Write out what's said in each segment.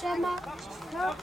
trzema. No,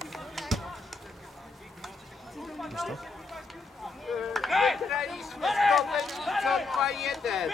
Wygraliśmy z Kowelicą 2-1.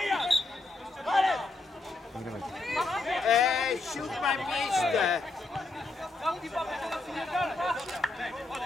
E, siódme miejsce.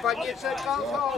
Panie Czerwono,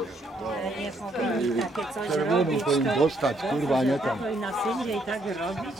Nie powinni takie coś robić. powinien dostać, kurwa, nie tam. to i na sędzie i tak robić.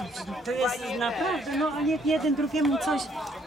To jest naprawdę, no a niech jeden drugiemu coś...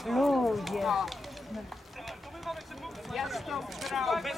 Ludzie. Ja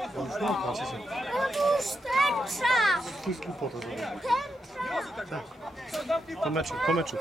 z tą grał cały mecz. tato, tato. Otóż tęcza. Tęcza. Po meczu, po meczu.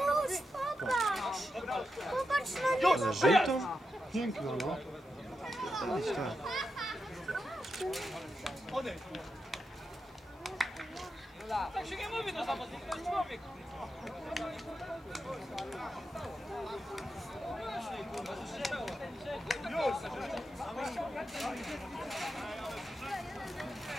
Popatrz. Popatrz na niego. Żejton? Piękno, no.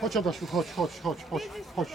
Chodź Adasiu, chodź, chodź, chodź, chodź, chodź.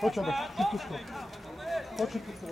Chodź Adasiu, szybciutko. Chodź szybciutko.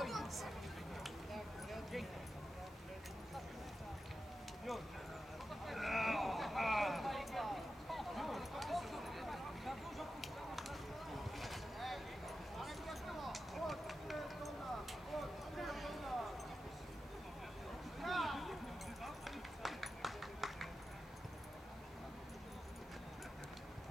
employees.